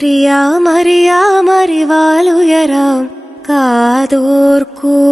അറിയാം അറിയാം അറിവാലുയരാം കാതോർക്കൂ.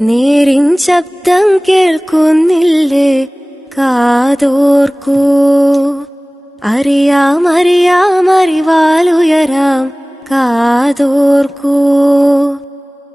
നേരിൻ ശബ്ദം കേൾക്കുന്നില്ലേ? കാതോർക്കൂ. അറിയാം അറിയാം അറിവാലുയരാം കാതോർക്കൂ.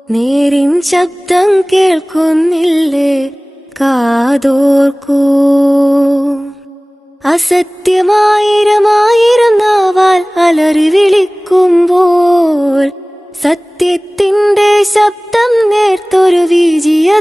നേരിൻ ശബ്ദം കേൾക്കുന്നില്ലേ? കാതോർക്കൂ. അസത്യമായിരമായിരം വിളിക്കുമ്പോൾ സത്യത്തിന്റെ ശബ്ദം നേർത്തൊരു വീജിയതാകുമ്പോൾ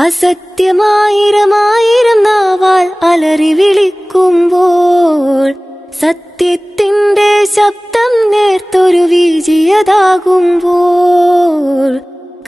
അസത്യമായിരമായിരം നാവാൽ അലറി വിളിക്കുമ്പോൾ സത്യത്തിന്റെ ശബ്ദം നേർത്തൊരു വീജിയതാകുമ്പോൾ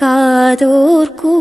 കാതോർക്കൂ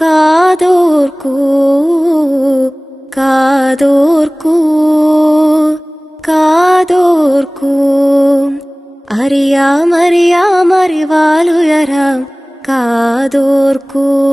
കാതോർക്കൂ കാതോർക്കൂ. കാതോർക്കൂ. അറിയാമറിയാമറിവാലുയരാം കാതോർക്കൂ.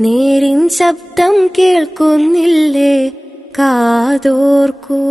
നേരിൻ ശബ്ദം കേൾക്കുന്നില്ലേ കാതോർക്കൂ.